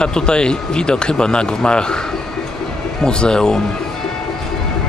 A tutaj widok chyba na gmach Muzeum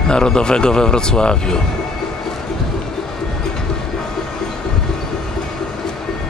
Narodowego we Wrocławiu.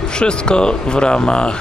Wszystko w ramach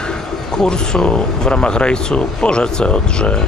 kursu, w ramach rejsu po rzece Odrze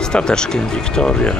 stateczkiem Victoria.